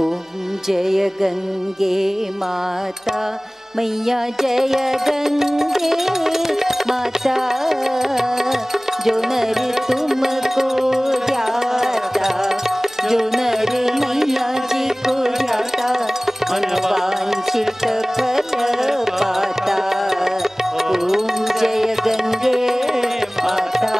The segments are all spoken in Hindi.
ॐ जय गङ्गे माता मैया जय गङ्गे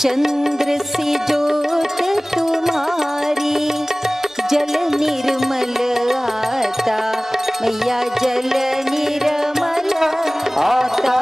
चंद्र सी जोत तुम्हारी जल निर्मल आता। मैया जल निर्मल आता।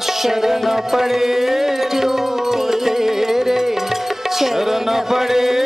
शरण पड़े जो तेरे शरण पड़े।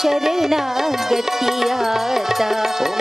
शरणागति आता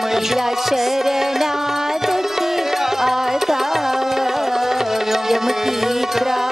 मया शरणागति आता आता प्रा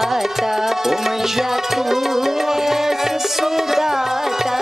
ओ मैया तू है। सुदाता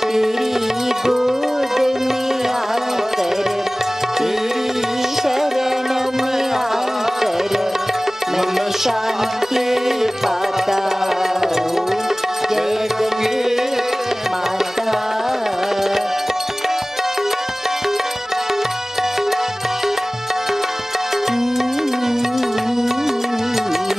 तेरी गोद में आकर तेरी शरण में आकर मन शांति पाता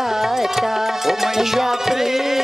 जननित गाता ओ मैया प्रेम